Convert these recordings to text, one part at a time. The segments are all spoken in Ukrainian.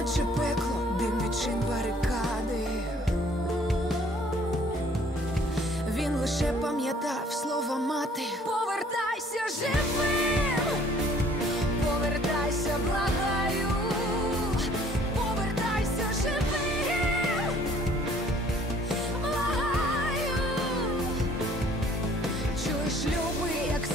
Наче пекло, дим відчин барикади. Він лише пам'ятав слова мати.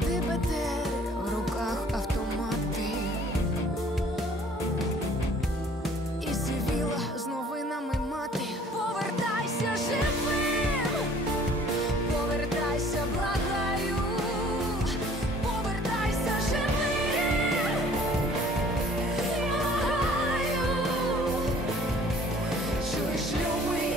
Блокпости БТР, в руках автомат.